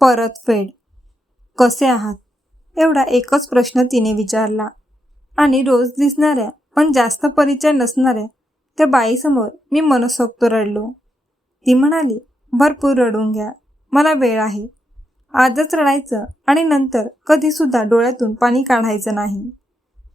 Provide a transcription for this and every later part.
परतफेड कसे आहात? एवढा एकच प्रश्न तिने विचारला. आणि रोज दिसणाऱ्या पण जास्त परिचय नसणाऱ्या त्या बाईसमोर मी मनसोक्त रडलो. ती म्हणाली भरपूर रडून घ्या. मला वेळ आहे. आजच रडायचं आणि नंतर कधीसुद्धा डोळ्यातून पाणी काढायचं नाही.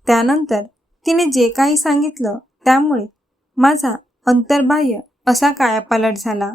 त्यानंतर तिने जे काही सांगितलं त्यामुळे माझा अंतर्बाह्य असा कायापालट झाला.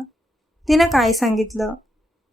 तिनं काय सांगितलं?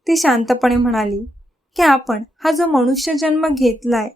ती शांतपणे म्हणाली की आपण हा जो मनुष्य जन्म घेतलाय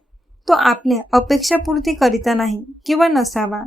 तो आपल्या अपेक्षापूर्ती करिता नाही किंवा नसावा.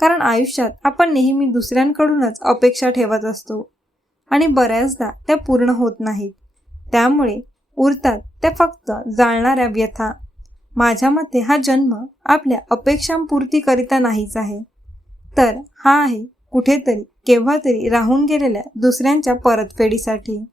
कारण आयुष्यात आपण नेहमी दुसऱ्यांकडूनच अपेक्षा ठेवत असतो आणि बऱ्याचदा त्या पूर्ण होत नाहीत. त्यामुळे उरतात त्या फक्त जाळणाऱ्या व्यथा. माझ्या मते हा जन्म आपल्या अपेक्षांपूर्तीकरिता नाहीच आहे. तर हा आहे कुठेतरी केव्हा तरी राहून गेलेल्या दुसऱ्यांच्या परतफेडीसाठी.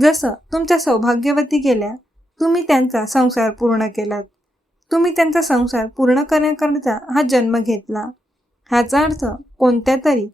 जसं तुमच्या सौभाग्यवती गेल्या तुम्ही त्यांचा संसार पूर्ण केलात. तुम्ही त्यांचा संसार पूर्ण करण्याकरिता हा जन्म घेतला. ह्याचा अर्थ कोणत्या तरी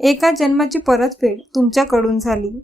एका जन्माची परतफेड तुमच्याकडून झाली.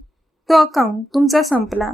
तो अकाउंट तुमचा संपला.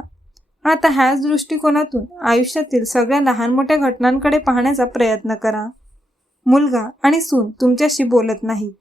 आता ह्याच दृष्टिकोनातून आयुष्यातील सगळ्या लहान मोठ्या घटनांकडे पाहण्याचा प्रयत्न करा. मुलगा आणि सून तुमच्याशी बोलत नाहीत.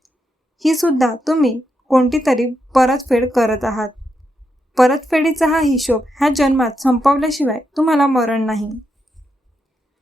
ही सुद्धा तुम्ही कोणती तरी परतफेड करत आहात. परतफेडीचा हा हिशोब ह्या जन्मात संपवल्याशिवाय तुम्हाला मरण नाही.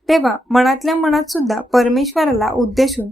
तेव्हा मनातल्या मनात सुद्धा परमेश्वराला उद्देशून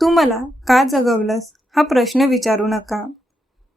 तू मला का जगवलंस हा प्रश्न विचारू नका.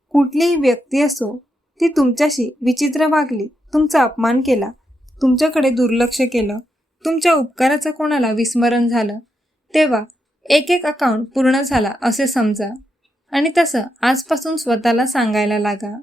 कुठलीही व्यक्ती असो ती तुमच्याशी विचित्र वागली तुमचा अपमान केला तुमच्याकडे दुर्लक्ष केलं तुमच्या उपकाराचं कोणाला विस्मरण झालं तेव्हा एक एक अकाउंट पूर्ण झाला असे समजा आणि तसं आजपासून स्वतःला सांगायला लागा.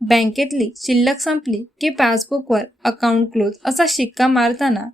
बँकेतली शिल्लक संपली की पासबुकवर अकाउंट क्लोज असा शिक्का मारताना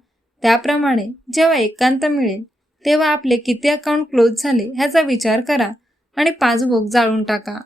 त्याप्रमाणे जेव्हा एकांत मिळेल तेव्हा आपले किती अकाउंट क्लोज झाले ह्याचा विचार करा आणि पासबुक जाळून टाका.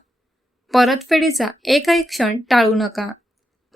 परतफेडीचा एकही क्षण टाळू नका.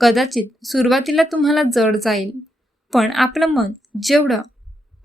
कदाचित सुरुवातीला तुम्हाला जड जाईल पण आपलं मन जेवढं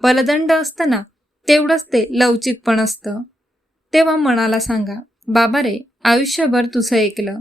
बलदंड असतं ना तेवढंच ते लवचिक पण असतं. तेव्हा मनाला सांगा बाबा रे आयुष्यभर तुझं ऐकलं.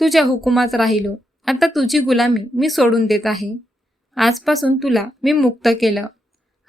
तुझ्या हुकुमात राहिलो. आता तुझी गुलामी मी सोडून देत आहे. आजपासून तुला मी मुक्त केलं.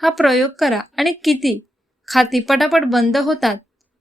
हा प्रयोग करा आणि किती? खाती पटापट बंद होतात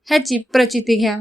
ह्याची प्रचिती घ्या.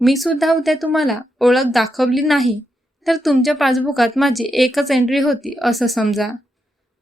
मी सुद्धा उद्या तुम्हाला ओळख दाखवली नाही तर तुमच्या पासबुकात माझी एकच एंट्री होती असं समजा.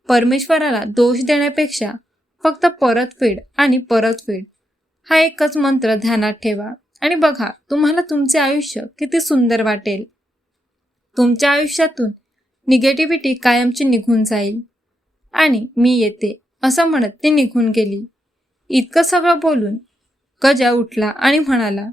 परमेश्वराला दोष देण्यापेक्षा फक्त परतफेड आणि परतफेड हा एकच मंत्र ध्यानात ठेवा. आणि बघा तुम्हाला तुमचे आयुष्य किती सुंदर वाटेल. तुमच्या आयुष्यातून निगेटिव्हिटी कायमची निघून जाईल. आणि मी येते असं म्हणत ती निघून गेली. इतकं सगळं बोलून गजा उठला आणि म्हणाला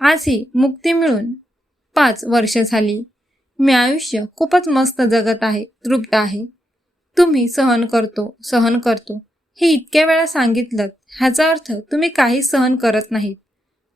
आजही मुक्ती मिळून पाच वर्ष झाली. मी आयुष्य खूपच मस्त जगत आहे तृप्त आहे. तुम्ही सहन करतो सहन करतो. हे इतक्या वेळा सांगितलं ह्याचा अर्थ तुम्ही काही सहन करत नाहीत.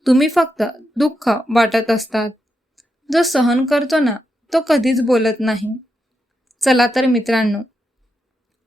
तुम्ही फक्त दुःख वाटत असतात. जो सहन करतो ना तो कधीच बोलत नाही. चला तर मित्रांनो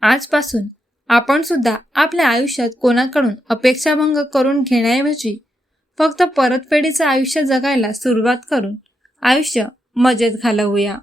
आजपासून आपण सुद्धा आपल्या आयुष्यात कोणाकडून अपेक्षाभंग करून घेण्याऐवजी फक्त परतफेडीचं आयुष्य जगायला सुरुवात करून आयुष्य मजेत घालवूया.